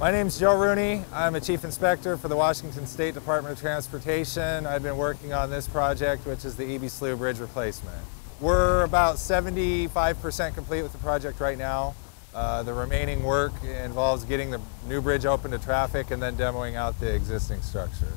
My name's Joe Rooney. I'm a chief inspector for the Washington State Department of Transportation. I've been working on this project, which is the Ebey Slough Bridge replacement. We're about 75% complete with the project right now. Uh, the remaining work involves getting the new bridge open to traffic and then demoing out the existing structure.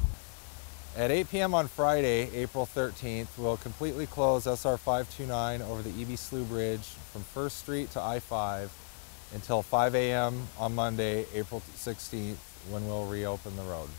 At 8 p.m. on Friday, April 13th, we'll completely close SR 529 over the Ebey Slough Bridge from 1st Street to I-5 until 5 a.m. on Monday, April 16th, when we'll reopen the road.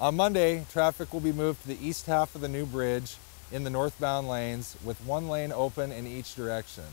On Monday, traffic will be moved to the east half of the new bridge in the northbound lanes with one lane open in each direction.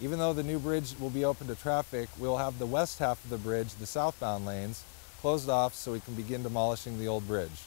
Even though the new bridge will be open to traffic, we'll have the west half of the bridge, the southbound lanes, closed off so we can begin demolishing the old bridge.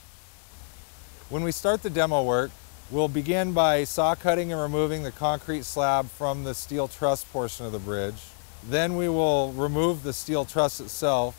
When we start the demo work, we'll begin by saw cutting and removing the concrete slab from the steel truss portion of the bridge. Then we will remove the steel truss itself,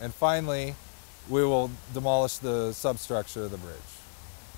and finally, we will demolish the substructure of the bridge.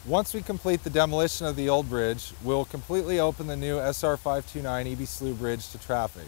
Once we complete the demolition of the old bridge, we'll completely open the new SR 529 Ebey Slough Bridge to traffic.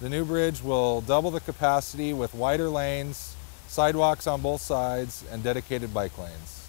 The new bridge will double the capacity with wider lanes, sidewalks on both sides, and dedicated bike lanes.